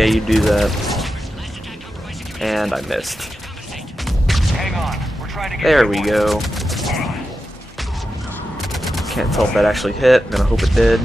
Yeah, you do that. And I missed. Hang on. We're trying to get There we go. Can't tell if that actually hit. I'm gonna hope it did.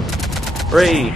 Hooray!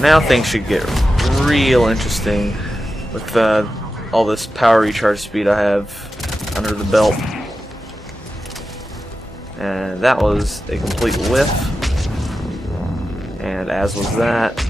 Now things should get real interesting with uh, all this power recharge speed I have under the belt. And that was a complete whiff. And as was that.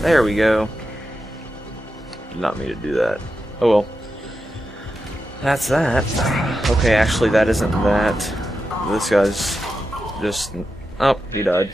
There we go. Did not mean to do that. Oh well. That's that. Okay, actually that isn't that. This guy's just... Oh, he died.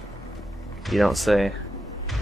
you don't say.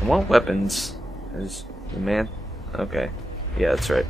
And what weapons is the man? Okay. Yeah, that's right.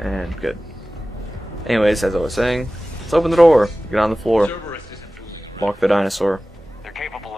And good. Anyways, as I was saying, let's open the door. Get on the floor. Walk the dinosaur. They're capable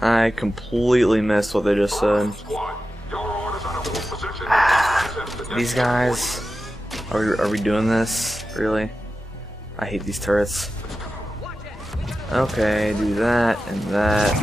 I completely missed what they just said. These guys, are we, are we doing this? Really? I hate these turrets. Okay, do that and that.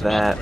That.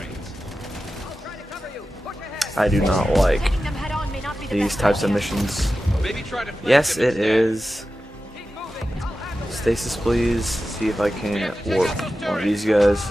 I do not like these types of missions. Yes, it is. Stasis, please. See if I can warp one of these guys.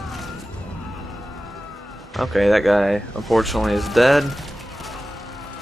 Okay, that guy unfortunately is dead.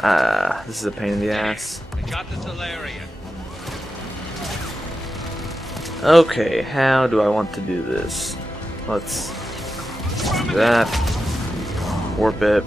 Ah, this is a pain in the ass. I got the Salarian. Okay, how do I want to do this? Let's do that. Warp it.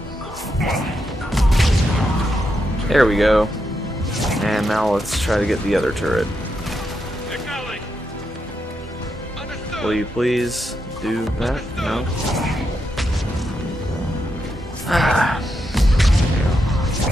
There we go. And now let's try to get the other turret. Will you please do that? No?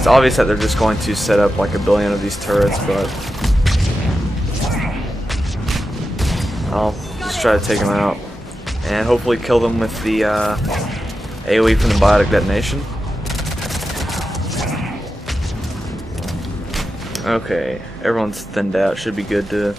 Obvious that they're just going to set up like a billion of these turrets, but I'll just try to take them out and hopefully kill them with the uh, AoE from the biotic detonation. Okay, everyone's thinned out. Should be good to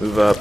move up.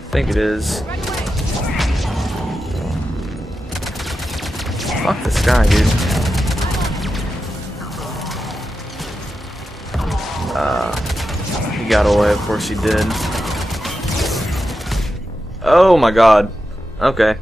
I think it is. Fuck this guy, dude. Uh, he got away, of course he did. Oh my god. Okay.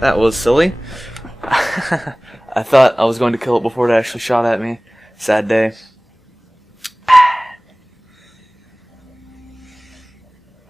That was silly. I thought I was going to kill it before it actually shot at me. Sad day.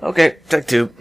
Okay, take two.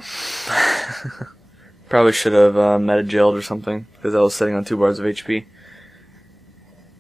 Probably should have uh, meta jailed or something because I was sitting on two bars of HP.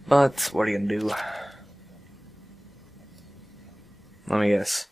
But what are you gonna do? Let me guess.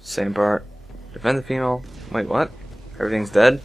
Same part. Defend the female. Wait, what? Everything's dead.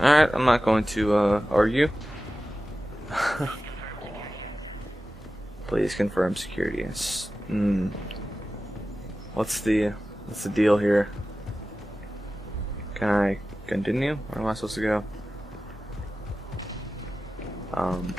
All right, I'm not going to uh, argue. Please confirm security. Hmm. What's the what's the deal here? Can I continue? Where am I supposed to go? Um.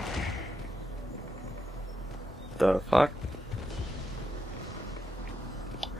The fuck?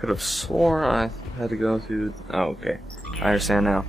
Could have swore I had to go through. Oh, okay. I understand now.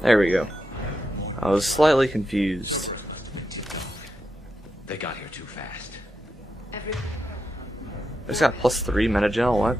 There we go. I was slightly confused. They got here too fast. Every It's got plus three medi-gel, what?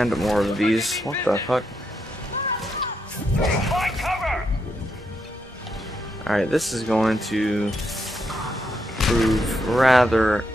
And more of these. What the fuck? Alright, this is going to prove rather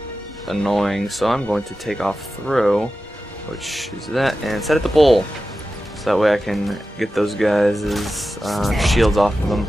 annoying, so I'm going to take off throw, which is that, and set it to pull. So that way I can get those guys' uh, shields off of them.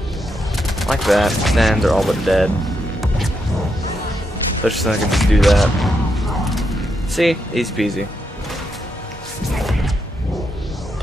Like that, and they're all but dead. So just I just do that. See? Easy peasy.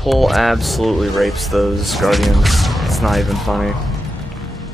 Pull absolutely rapes those guardians. It's not even funny.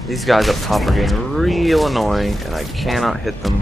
These guys up top are getting real annoying, and I cannot hit them.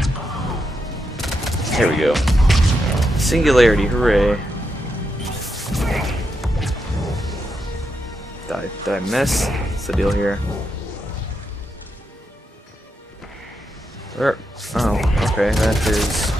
Here we go. Singularity, hooray. Did I, did I miss? What's the deal here? Where? Oh, okay, that is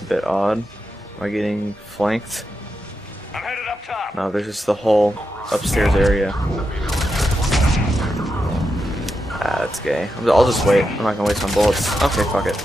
a bit odd. Am I getting flanked? No, there's just the whole upstairs area. Ah, that's gay. I'll just wait. I'm not gonna waste my bullets. Okay, fuck it.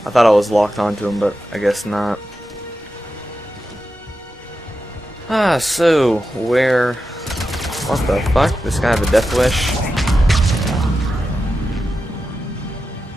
I thought I was locked onto him, but I guess not. Ah, so, where... What the fuck? This guy have a death wish?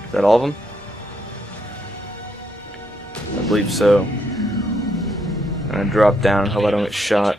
Is that all of them? I believe so. Gonna drop down and hope I don't get shot.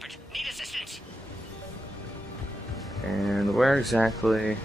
And where exactly?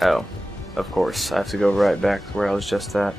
Oh, of course. I have to go right back to where I was just at.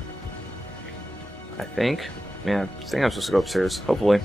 I think. Yeah, I think I'm supposed to go upstairs. Hopefully.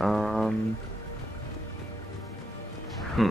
Um. Hmm.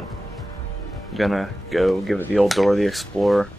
I'm gonna go give it the old Dora the Explorer.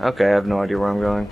Okay, I have no idea where I'm going.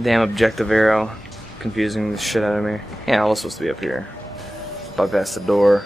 Damn objective arrow. Confusing the shit out of me. Yeah, I was supposed to be up here. Bypass the door.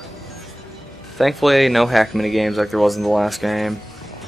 Thankfully, no hack mini games like there was in the last game.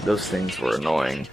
Those things were annoying.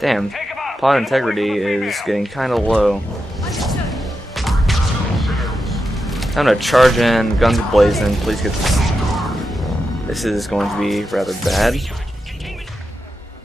Damn, pod integrity is getting kind of low. I'm gonna charge in, guns blazing. Please get this. This is going to be rather bad.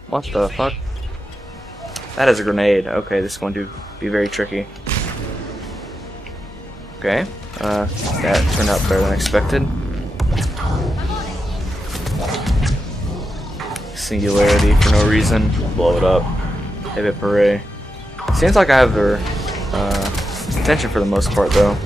What the fuck? That is a grenade. Okay, this is going to be very tricky. Okay, uh, that turned out better than expected. Singularity for no reason. Blow it up. Hit it hooray. Seems like I have their uh, attention for the most part, though.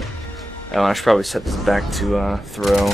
Oh, I should probably set this back to uh, throw.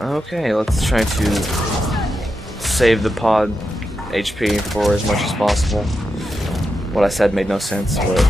Okay, let's try to save the pod HP for as much as possible. What I said made no sense, but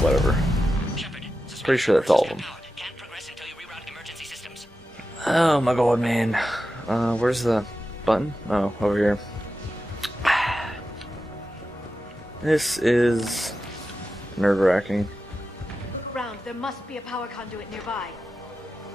whatever. Shepard. Pretty sure that's all of them. Powered. Can't progress until you reroute emergency systems. Oh my god, man. Uh, where's the button? Oh, over here. This is nerve wracking. Round, there must be a power conduit nearby.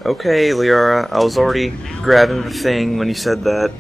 Okay, Liara, I was already grabbing the thing when you said that.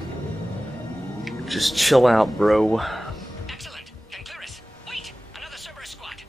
Just chill out, bro. Excellent. Can clear us. Wait. Another Cerberus squad.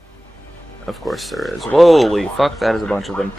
Of course there is. Holy fuck, that is a bunch of them.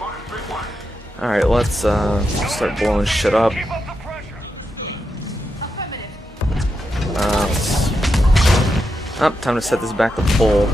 Alright, let's uh, start blowing shit up. Up the pressure. Affirmative. Uh, oh, time to set this back to full.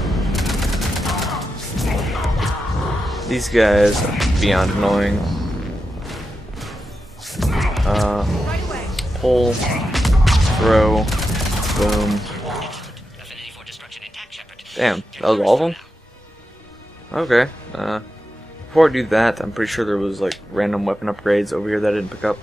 These guys are beyond annoying. Uh, pull, throw, boom. Affinity for destruction intact, Shepard. Damn, that was all of them? Okay, uh, before I do that, I'm pretty sure there was like random weapon upgrades over here that I didn't pick up,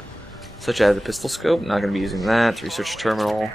such as a pistol scope, not going to be using that, research terminal,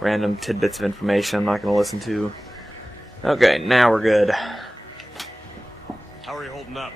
random tidbits of information I'm not going to listen to. Okay, now we're good. How are you holding up?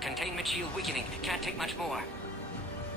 Containment shield weakening. Can't take much more.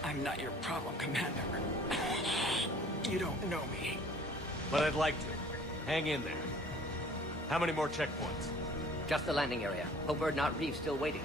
I'm not your problem, Commander. You don't know me. But I'd like to. Hang in there. How many more checkpoints? Just the landing area. Hope not Reeve's still waiting.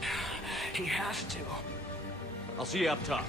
He has to. I'll see you up top.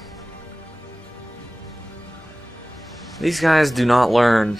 These guys do not learn.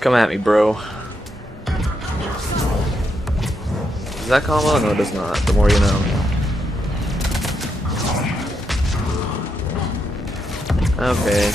Come at me, bro. Does that combo? No, it does not. The more you know. Okay.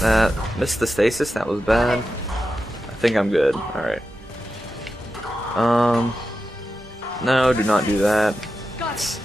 That missed the stasis. That was bad. I think I'm good. Alright. Um. No, do not do that. Let's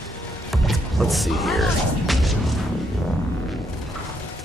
see here.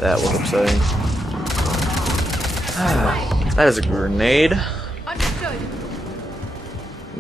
That was upsetting. that is a grenade.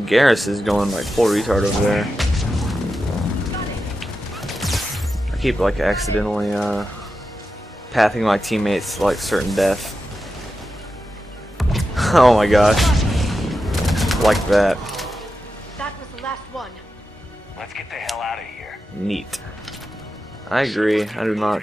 Garrus is going like full retard over there. I keep like accidentally uh pathing my teammates to like certain death. oh my gosh. Like that. That was the last one. Let's get the hell out of here. Neat. I agree. I do not.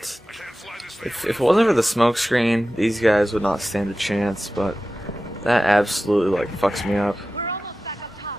If, if it wasn't for the smoke screen, these guys would not stand a chance, but that absolutely like fucks me up.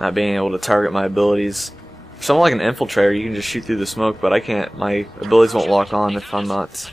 Not being able to target my abilities. Someone like an infiltrator, you can just shoot through the smoke, but I can't. My abilities won't lock on if I'm not.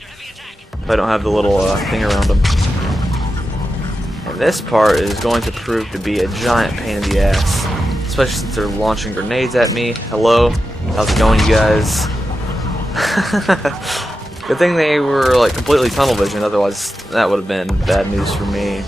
If I don't have the little uh, thing around them. And this part is going to prove to be a giant pain in the ass. Especially since they're launching grenades at me. Hello? How's it going, you guys? Good thing they were like completely tunnel vision, otherwise that would have been bad news for me.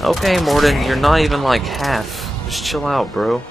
Okay, Mordin, you're not even like half. Just chill out, bro.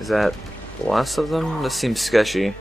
Is that the last of them? This seems sketchy.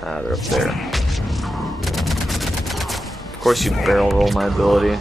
Ah, they're up there. Of course you barrel roll my ability.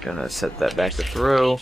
Gonna set that back to throw.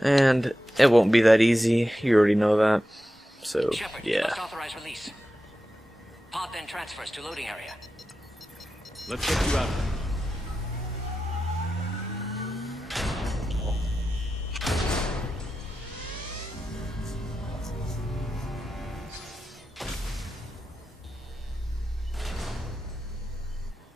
And it won't be that easy. You already know that. So, Shepard, yeah. must authorize release. Pod then transfers to loading area. Let's get you out.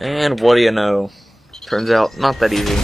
And what do you know? Turns out, not that easy.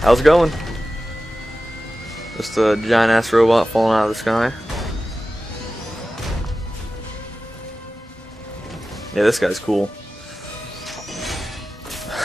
How's it going? Just a giant ass robot falling out of the sky. Yeah, this guy's cool.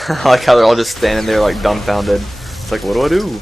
I like how they're all just standing there like dumbfounded. It's like, what do I do?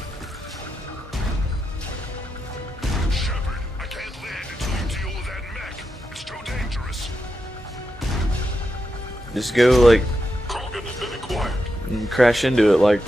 Just go like Krogan has been acquired. and crash into it like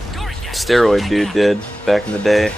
steroid dude did back in the day.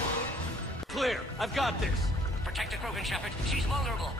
Clear. I've got this. Protect the Krogan, Shepard. She's vulnerable.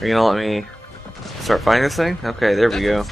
Are you gonna let me start fighting this thing? Okay, there we go.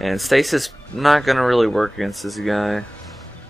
And stasis not gonna really work against this guy.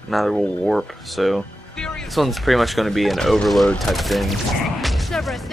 Neither will warp, so this one's pretty much gonna be an overload type thing.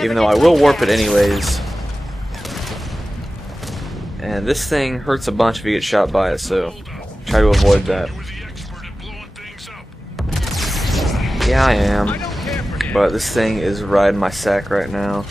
Even though I will warp it anyways. And this thing hurts a bunch if you get shot by it, so try to avoid that. Yeah, I am. But this thing is riding my sack right now.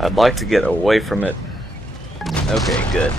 I'd like to get away from it. Okay, good.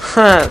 Huh.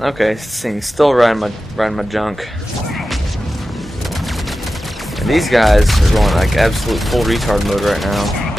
okay, this thing's still riding my riding my junk. And these guys are going like absolute full retard mode right now.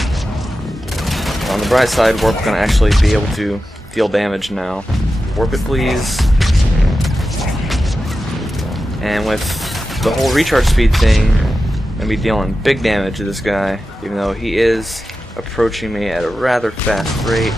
On the bright side, Warp's gonna actually be able to deal damage now. Warp it, please. And with the whole recharge speed thing, I'm gonna be dealing big damage to this guy, even though he is approaching me at a rather fast rate.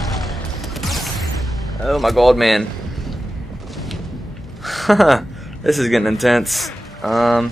Oh my god, man. this is getting intense. Um,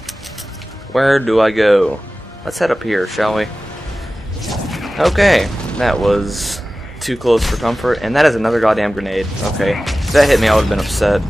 where do I go? Let's head up here, shall we? Okay, that was too close for comfort, and that is another goddamn grenade. Okay, if that hit me, I would have been upset.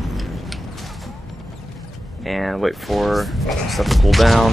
And wait for stuff to cool down.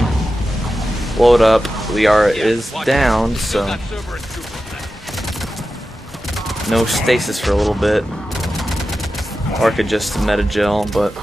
Load up. Liara is down, so no stasis for a little bit. Or could just medi-gel, but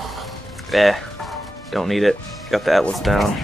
eh, don't need it. Got the Atlas down.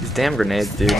These damn grenades, dude.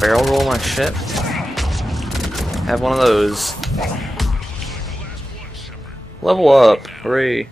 Barrel roll my shit. Have one of those. Level up, hooray.